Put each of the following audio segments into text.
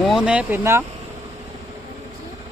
മൂന്ന് പിന്നെ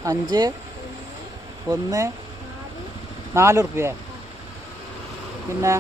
അഞ്ച് ഒന്ന് നാല് റുപ്യ പിന്നെ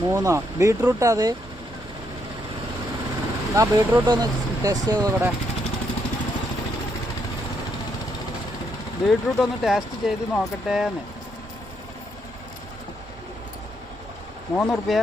മൂന്നോ? ബീട്രൂട്ട് അത്? ആ ബീട്രൂട്ട് ഒന്ന് ടേസ്റ്റ് ചെയ്ത് നോക്കട്ടെ ബീട്രൂട്ട് ഒന്ന് ടേസ്റ്റ് ചെയ്ത് നോക്കട്ടെ എന്ന് മൂന്ന് ഉറുപ്പ്യ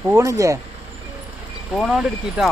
സ്പൂണില്ലേ സ്പൂണോണ്ട് എടുക്കിട്ടോ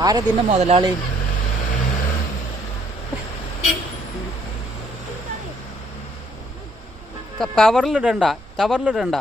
ആരെ തിന്നെ മുതലാളി? കവറിലിടണ്ട കവറിലിടണ്ട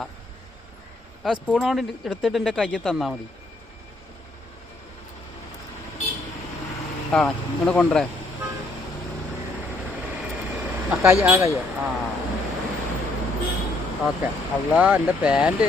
ആ സ്പൂണോണ്ട് എടുത്തിട്ട് എന്റെ കയ്യിൽ തന്നാൽ മതി. ആ ഇങ്ങനെ കൊണ്ടുവരേ. ആ കൈ ആ കയ്യോ ആ. ഓക്കെ. അല്ല എന്റെ പാന്റ്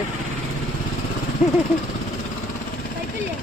കുഴപ്പമില്ലേ.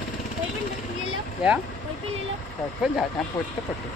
ഞാൻ പൊരുത്തപ്പെട്ടു.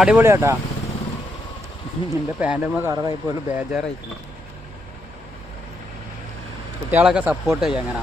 അടിപൊളിയാട്ടാ നിന്റെ പാന്റമ്മ കളറായി പോലും ബേജാറായിരിക്കുന്നു. കുട്ടികളൊക്കെ സപ്പോർട്ട് ചെയ്യാം അങ്ങനെ.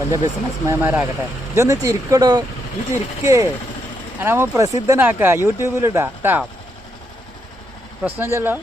വലിയ ബിസിനസ് മേന്മാരാകട്ടെ ഇതൊന്ന് ചിരിക്കടോ. ഈ ചിരിക്കേ. അങ്ങനെ പ്രസിദ്ധനാക്ക. യൂട്യൂബിലിടാ. ട്ടാ. പ്രശ്നമില്ലല്ലോ.